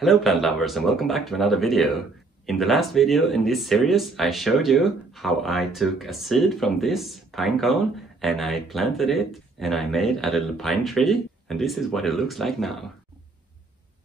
Hello plant lovers and welcome back to another video. In the last video in this series I showed you how I took a seed from this pine cone and I planted it and I made a little pine tree and this is what it looks like now.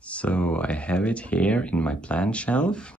So I have it here in my plant shelf.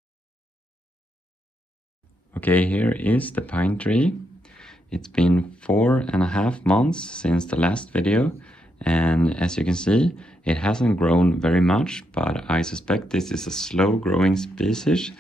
Okay, here is the pine tree. It's been four and a half months since the last video and as you can see it hasn't grown very much but I suspect this is a slow growing species.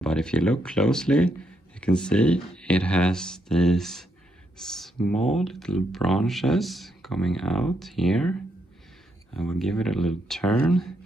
But if you look closely you can see it has these small little branches coming out here. I will give it a little turn.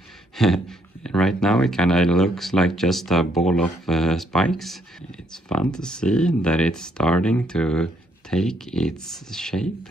Right now it kind of looks like just a ball of uh, spikes. It's fun to see that it's starting to take its shape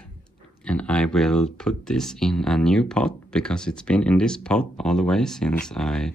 and I will put this in a new pot because it's been in this pot all the way since I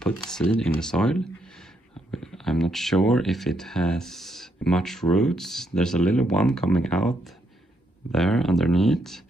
put seed in the soil. I'm not sure if it has much roots. There's a little one coming out there underneath.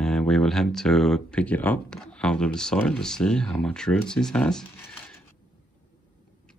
Uh, we will have to pick it up out of the soil to see how much roots it has.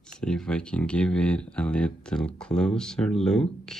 See if I can give it a little closer look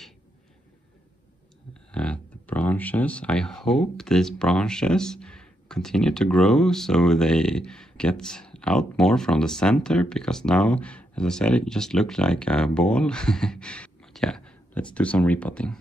at branches. I hope these branches continue to grow so they get out more from the center because now, as I said, it just looks like a ball. but yeah, let's do some repotting.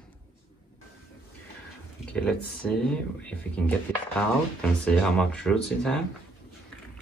Okay, let's see if we can get it out and see how much roots it has.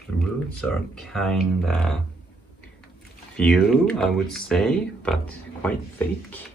The roots are kinda few, I would say, but quite thick.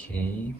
Okay.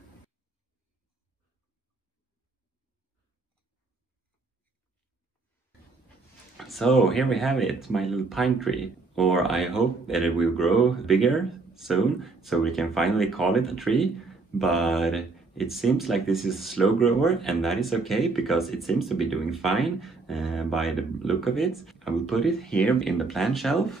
So here we have it, my little pine tree. Or I hope that it will grow bigger soon, so we can finally call it a tree. But it seems like this is a slow grower and that is okay because it seems to be doing fine uh, by the look of it. I will put it here in the plant shelf.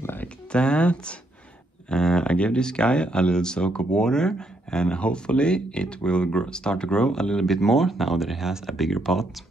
Like that. Uh, I give this guy a little soak of water and hopefully it will start to grow a little bit more now that it has a bigger pot.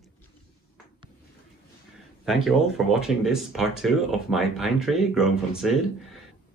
Thank you all for watching this part 2 of my pine tree grown from seed.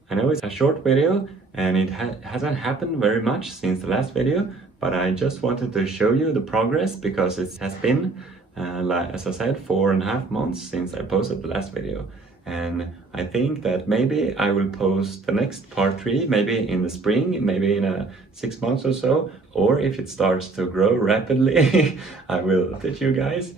I know it's a short video and it ha hasn't happened very much since the last video, but I just wanted to show you the progress because it has been, uh, like, as I said, four and a half months since I posted the last video. And I think that maybe I will post the next part three, maybe in the spring, maybe in a six months or so, or if it starts to grow rapidly, I will update you guys.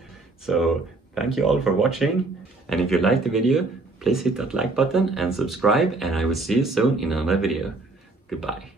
So thank you all for watching. And if you liked the video, please hit that like button and subscribe and I will see you soon in another video. Goodbye.